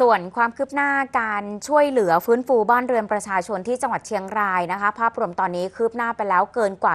ส่วนความคืบหน้าการช่วยเหลือฟื้นฟูบ้านเรือนประชาชนที่จังหวัดเชียงรายนะคะ ภาพรวมตอนนี้คืบหน้าไปแล้วเกินกว่า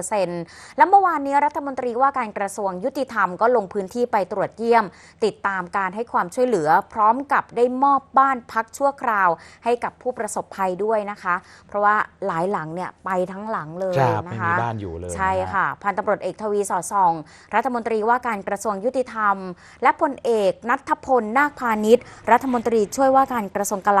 90%และเมื่อวานนี้รัฐมนตรีว่าการกระทรวงยุติธรรมก็ลงพื้นที่ไปตรวจเยี่ยม ติดตามการให้ความช่วยเหลือ พร้อมกับได้มอบบ้านพักชั่วคราว ให้กับผู้ประสบภัยด้วยนะคะ เพราะว่าหลายหลังเนี่ยไปทั้งหลังเลยครับนะไม่คะมีบ้านอยู่เลยใช่นฮค่ะพันตำรวจเอกทวีสอดส่อง รัฐมนตรีว่าการกระทรวงยุติธรรม และพลเอกนัทพลนาคพาณิชย์รัฐมนตรีช่วยว่าการกระทรวงกล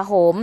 าโหม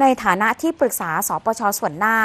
ในฐานะที่ปรึกษาสปชส่วนหน้า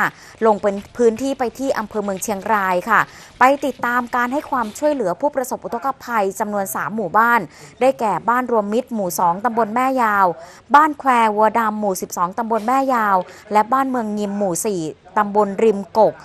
ลงเป็นพื้นที่ไปที่อำเภอเมืองเชียงรายค่ะ ไปติดตามการให้ความช่วยเหลือผู้ประสบอุทกภัยจำนวน 3 หมู่บ้าน ได้แก่บ้านรวมมิตรหมู่ 2 ตำบลแม่ยาว บ้านแคววัวดำหมู่ 12 ตำบลแม่ยาว และบ้านเมืองยิมหมู่ 4 ตำบลริมกก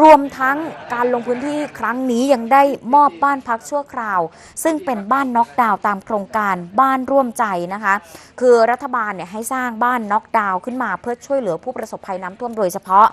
รวมทั้งการลงพื้นที่ครั้งนี้ยังได้มอบบ้านพักชั่วคราว ซึ่งเป็นบ้านน็อกดาวน์ตามโครงการบ้านร่วมใจนะคะ คือรัฐบาลเนี่ยให้สร้างบ้านน็อกดาวน์ขึ้นมาเพื่อช่วยเหลือผู้ประสบภัยน้ำท่วมโดยเฉพาะ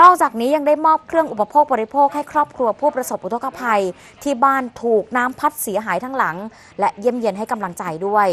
นอกจากนี้ยังได้มอบเครื่องอุปโภคบริโภคให้ครอบครัวผู้ประสบอุทกภัย ที่บ้านถูกน้ำพัดเสียหายทั้งหลัง และเยี่ยมเยียนให้กำลังใจด้วย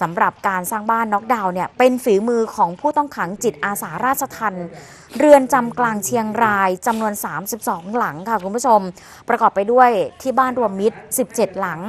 สำหรับการสร้างบ้านน็อกดาวน์เนี่ยเป็นฝีมือของผู้ต้องขังจิตอาสาราชทัน เรือนจำกลางเชียงรายจำนวน 32 หลังค่ะคุณผู้ชม ประกอบไปด้วยที่บ้านรวมมิตร 17 หลัง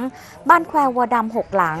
บ้านแคววัวดำ6หลัง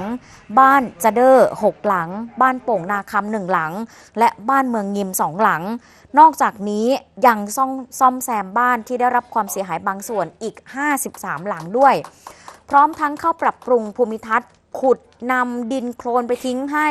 บ้านจะเดอร์6หลัง บ้านโป่งนาคำหนึ่งหลัง และบ้านเมืองยิมสองหลัง นอกจากนี้ยังซ่อมซ่อมแซมบ้านที่ได้รับความเสียหายบางส่วนอีก 53 หลังด้วย พร้อมทั้งเข้าปรับปรุงภูมิทัศน์ ขุดนำดินโคลนไปทิ้งให้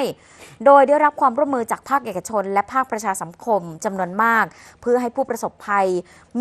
โดยได้รับความร่วมมือจากภาคเอกชน และภาคประชาสังคมจำนวนมาก เพื่อให้ผู้ประสบภัย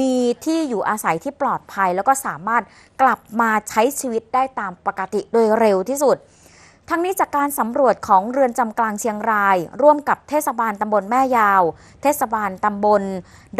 มีที่อยู่อาศัยที่ปลอดภัย แล้วก็สามารถกลับมาใช้ชีวิตได้ตามปกติโดยเร็วที่สุด ทั้งนี้จากการสำรวจของเรือนจำกลางเชียงราย ร่วมกับเทศบาลตำบลแม่ยาว เทศบาลตำบล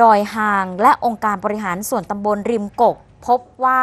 ดอยหาง และองค์การบริหารส่วนตำบลริมกก พบว่า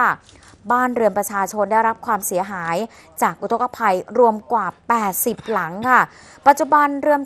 บ้านเรือนประชาชนได้รับความเสียหายจากอุทกภัยรวมกว่า 80 หลังค่ะ ปัจจุบันเรือน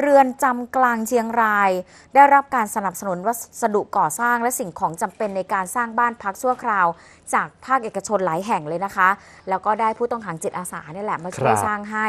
เรือนจำกลางเชียงราย ได้รับการสนับสนุนวัสดุก่อสร้างและสิ่งของจำเป็นในการสร้างบ้านพักชั่วคราว จากภาคเอกชนหลายแห่งเลยนะคะ แล้วก็ได้ผู้ต้องขังจิตอาสาเนี่ยแหละมาช่วยสร้างให้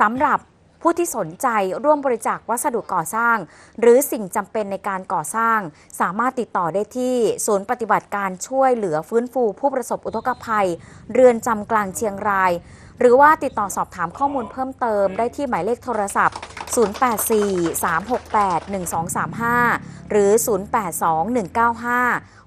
สำหรับ ผู้ที่สนใจร่วมบริจาควัสดุก่อสร้าง หรือสิ่งจำเป็นในการก่อสร้าง สามารถติดต่อได้ที่ศูนย์ปฏิบัติการช่วยเหลือฟื้นฟู ผู้ประสบอุทกภัย เรือนจำกลางเชียงราย หรือว่าติดต่อสอบถามข้อมูลเพิ่มเติมได้ที่หมายเลขโทรศัพท์ 084-368-1235 หรือ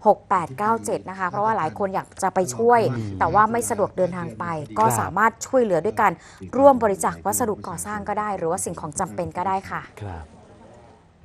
082-195-6897 นะคะ เพราะว่าหลายคนอยากจะไปช่วย แต่ว่าไม่สะดวกเดินทางไป ก็ครับสามารถช่วยเหลือด้วยการร่วมบริจาควัสดุก่อสร้างก็ได้ หรือว่าสิ่งของจำเป็นก็ได้ค่ะ ครับ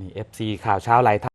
นี่ FC ข่าวเช้าไหล